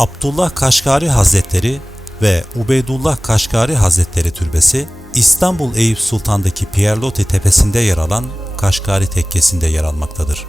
Abdullah Kaşgari Hazretleri ve Ubeydullah Kaşgari Hazretleri Türbesi İstanbul Eyüp Sultan'daki Pierlotti Tepesi'nde yer alan Kaşgari Tekkesi'nde yer almaktadır.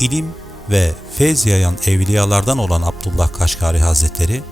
İlim ve feyz yayan evliyalardan olan Abdullah Kaşgari Hazretleri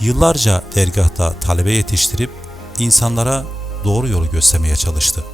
yıllarca dergahta talebe yetiştirip insanlara doğru yolu göstermeye çalıştı.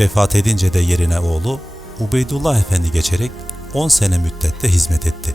Vefat edince de yerine oğlu Ubeydullah Efendi geçerek 10 sene müddette hizmet etti.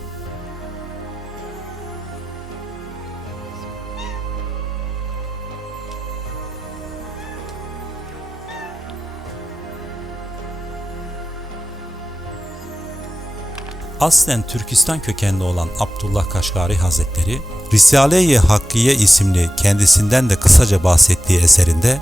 Aslen Türkistan kökenli olan Abdullah Kaşgari Hazretleri, Risale-i Hakkiye isimli kendisinden de kısaca bahsettiği eserinde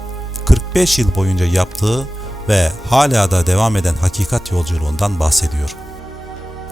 45 yıl boyunca yaptığı ve hala da devam eden hakikat yolculuğundan bahsediyor.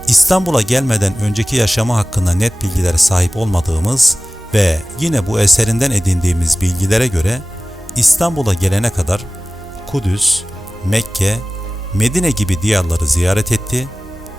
İstanbul'a gelmeden önceki yaşamı hakkında net bilgilere sahip olmadığımız ve yine bu eserinden edindiğimiz bilgilere göre İstanbul'a gelene kadar Kudüs, Mekke, Medine gibi diyarları ziyaret etti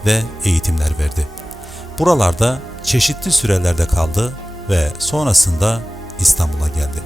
ve eğitimler verdi. Buralarda çeşitli sürelerde kaldı ve sonrasında İstanbul'a geldi.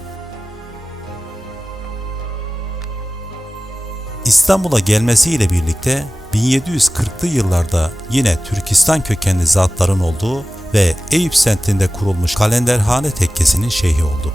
İstanbul'a gelmesiyle birlikte 1740'lı yıllarda yine Türkistan kökenli zatların olduğu ve Eyüp semtinde kurulmuş Kalenderhane Tekkesi'nin şeyhi oldu.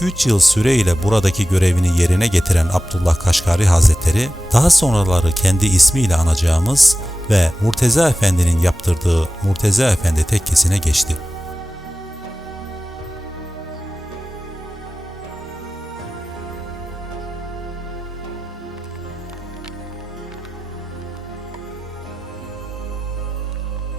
3 yıl süreyle buradaki görevini yerine getiren Abdullah Kaşgari Hazretleri, daha sonraları kendi ismiyle anacağımız ve Murteza Efendi'nin yaptırdığı Murteza Efendi Tekkesi'ne geçti.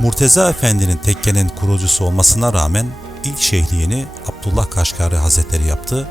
Murteza Efendi'nin tekkenin kurucusu olmasına rağmen ilk şehliğini Abdullah Kaşgari Hazretleri yaptı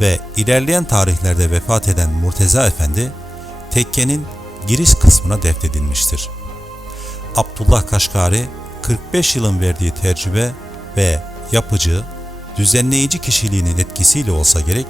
ve ilerleyen tarihlerde vefat eden Murteza Efendi tekkenin giriş kısmına defnedilmiştir. Abdullah Kaşgari 45 yılın verdiği tecrübe ve yapıcı, düzenleyici kişiliğinin etkisiyle olsa gerek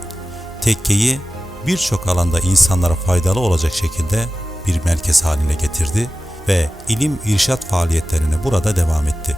tekkeyi birçok alanda insanlara faydalı olacak şekilde bir merkez haline getirdi ve ilim irşat faaliyetlerine burada devam etti.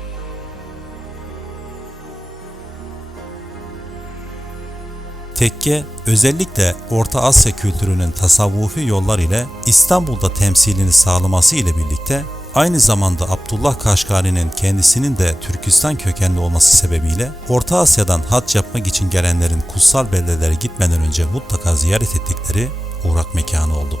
Tekke özellikle Orta Asya kültürünün tasavvufi yollar ile İstanbul'da temsilini sağlaması ile birlikte aynı zamanda Abdullah Kaşgari'nin kendisinin de Türkistan kökenli olması sebebiyle Orta Asya'dan hac yapmak için gelenlerin kutsal beldelere gitmeden önce mutlaka ziyaret ettikleri uğrak mekanı oldu.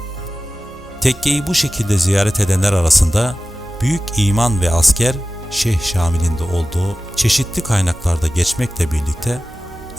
Tekkeyi bu şekilde ziyaret edenler arasında büyük iman ve asker Şeyh Şamil'in de olduğu çeşitli kaynaklarda geçmekle birlikte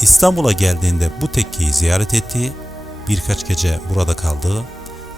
İstanbul'a geldiğinde bu tekkeyi ziyaret ettiği, birkaç gece burada kaldığı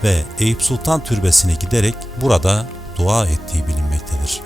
ve Eyüp Sultan Türbesi'ne giderek burada dua ettiği bilinmektedir.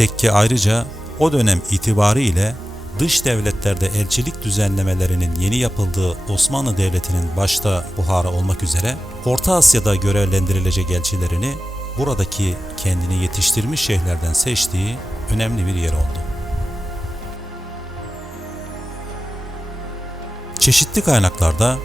Tekke ayrıca o dönem itibariyle dış devletlerde elçilik düzenlemelerinin yeni yapıldığı Osmanlı Devleti'nin başta Buhara olmak üzere Orta Asya'da görevlendirilecek elçilerini buradaki kendini yetiştirmiş şeyhlerden seçtiği önemli bir yer oldu. Çeşitli kaynaklarda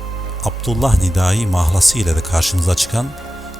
Abdullah Nidai mahlası ile de karşımıza çıkan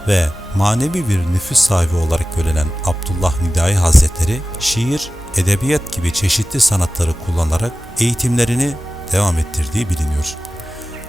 ve manevi bir nüfus sahibi olarak görülen Abdullah Nidai Hazretleri şiir, edebiyat gibi çeşitli sanatları kullanarak eğitimlerini devam ettirdiği biliniyor.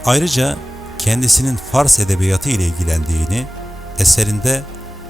Ayrıca kendisinin Fars edebiyatı ile ilgilendiğini, eserinde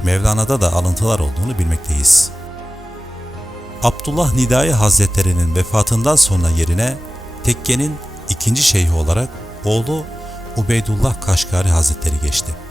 Mevlana'da da alıntılar olduğunu bilmekteyiz. Abdullah Nidai Hazretleri'nin vefatından sonra yerine tekkenin ikinci şeyhi olarak oğlu Ubeydullah Kaşgari Hazretleri geçti.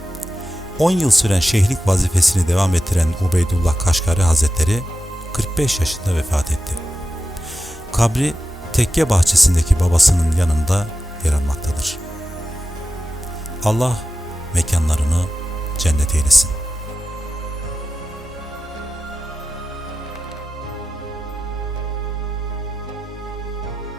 10 yıl süren şeyhlik vazifesini devam ettiren Ubeydullah Kaşgari Hazretleri 45 yaşında vefat etti. Kabri tekke bahçesindeki babasının yanında yer almaktadır. Allah mekanlarını cennet eylesin.